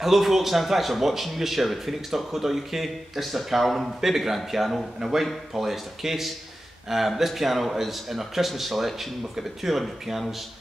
Hello folks and thanks for watching. We're sherwoodphoenix.co.uk. This is a Carlmann baby grand piano in a white polyester case. Um, this piano is in our Christmas selection. We've got about 200 pianos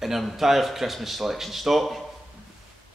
in our entire Christmas selection stock.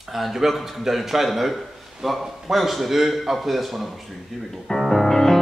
And you're welcome to come down and try them out. But whilst we do, I'll play this one over to you. Here we go.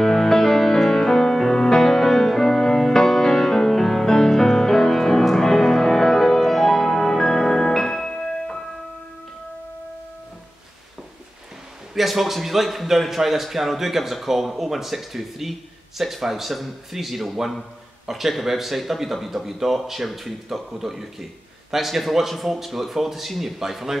Yes folks, if you'd like to come down and try this piano, do give us a call on 01623 657 301 or check our website www.sherwoodphoenix.co.uk. Thanks again for watching folks, we look forward to seeing you. Bye for now.